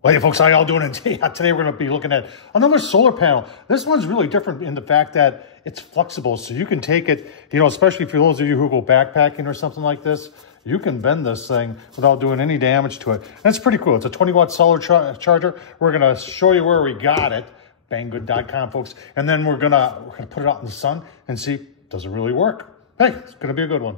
Well, hey folks, how y'all doing? Today, today we're going to be looking at another solar panel. This one's really different in the fact that it's flexible. So you can take it, you know, especially for those of you who go backpacking or something like this, you can bend this thing without doing any damage to it. It's pretty cool. It's a 20 watt solar char charger. We're going to show you where we got it, banggood.com folks. And then we're going to we're going to put it out in the sun and see, does it really work? Hey, it's going to be a good one.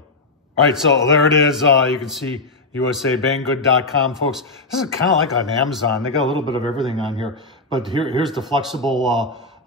All right, so there it is. Uh, you can see USABanggood.com, folks. This is kind of like on Amazon. They got a little bit of everything on here. But here, here's the flexible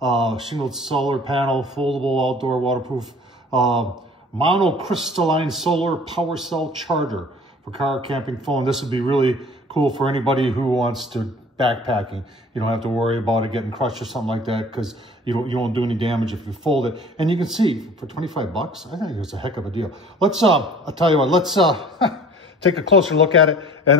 uh, uh, shingled solar panel, foldable outdoor waterproof uh, monocrystalline solar power cell charger for car camping phone. This would be really cool for anybody who wants to backpacking. You don't have to worry about it getting crushed or something like that because you don't you won't do any damage if you fold it. And you can see for 25 bucks, I think it's a heck of a deal. Let's uh I'll tell you what, let's uh take a closer look at it. And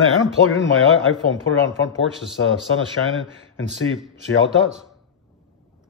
then I'm gonna plug it in my iPhone, put it on front porch, the uh, sun is shining, and see, see how it does.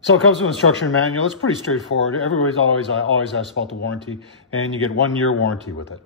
So it comes with instruction manual. It's pretty straightforward. Everybody's always, always asks about the warranty, and you get one year warranty with it.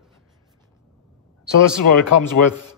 So this is what it comes with.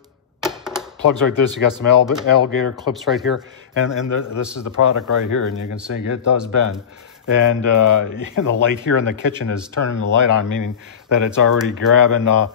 Plugs like this. You got some alligator clips right here. And, and the, this is the product right here. And you can see it does bend. And uh, the light here in the kitchen is turning the light on, meaning that it's already grabbing uh,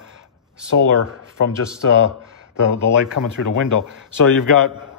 solar from just uh, the, the light coming through the window. So you've got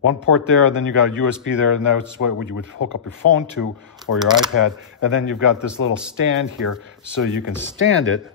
one port there, and then you got a USB there, and that's what you would hook up your phone to or your iPad. And then you've got this little stand here so you can stand it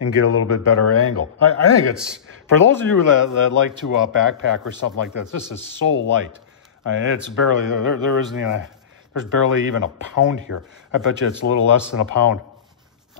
and get a little bit better angle. I, I think it's, for those of you that, that like to uh, backpack or something like that, this is so light. I mean, it's barely, there, there isn't even a, there's barely even a pound here. I bet you it's a little less than a pound.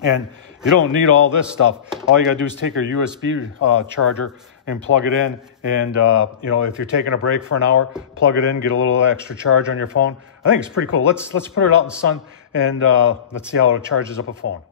And you don't need all this stuff. All you gotta do is take your USB uh, charger and plug it in. And uh, you know, if you're taking a break for an hour, plug it in, get a little extra charge on your phone. I think it's pretty cool. Let's let's put it out in the sun and uh, let's see how it charges up a phone.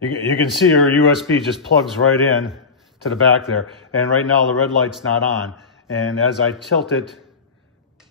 You, you can see your USB just plugs right in to the back there. And right now the red light's not on. And as I tilt it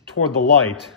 toward the light,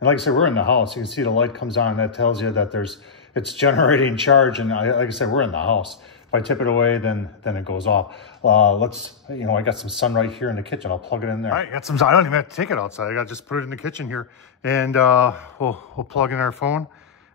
and like I said, we're in the house. You can see the light comes on. That tells you that there's it's generating charge. And I, like I said, we're in the house. If I tip it away, then then it goes off. Uh, let's, you know, I got some sun right here in the kitchen. I'll plug it in there. Right, got some, I don't even have to take it outside. I got to just put it in the kitchen here. And uh, we'll, we'll plug in our phone.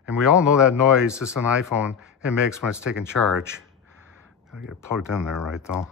And we all know that noise, this is an iPhone, it makes when it's taking charge. Gotta get it plugged in there right though.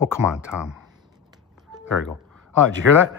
Oh, come on, Tom. There you go. Oh, did you hear that?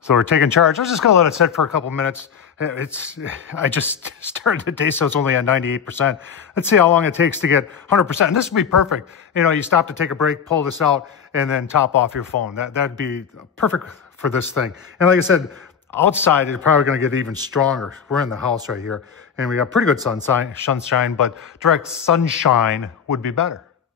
So we're taking charge. I was just gonna let it sit for a couple minutes. It's, I just started the day, so it's only at 98%. Let's see how long it takes to get 100%. And this would be perfect. You know, you stop to take a break, pull this out, and then top off your phone. That, that'd be perfect for this thing. And like I said, outside, you're probably going to get even stronger. We're in the house right here, and we got pretty good sunshine, sunshine, but direct sunshine would be better.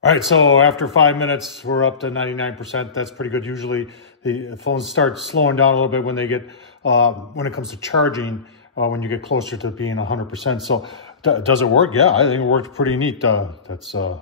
All right, so after five minutes, we're up to 99%. That's pretty good. Usually the phones start slowing down a little bit when they get uh, when it comes to charging uh, when you get closer to being 100%. So does it work? Yeah, I think it worked pretty neat. Uh, that's uh,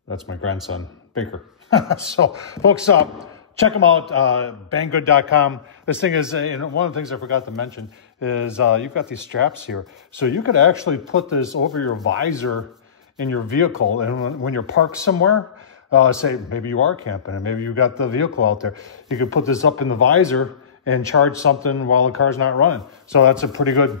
that's my grandson, Baker. so folks, uh, check them out, uh, banggood.com. This thing is, and one of the things I forgot to mention is uh, you've got these straps here. So you could actually put this over your visor in your vehicle. And when, when you're parked somewhere, uh, say maybe you are camping and maybe you've got the vehicle out there. You could put this up in the visor and charge something while the car's not running. So that's a pretty good,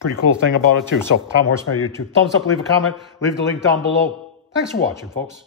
pretty cool thing about it too. So Tom Horsman YouTube, thumbs up, leave a comment, leave the link down below. Thanks for watching, folks.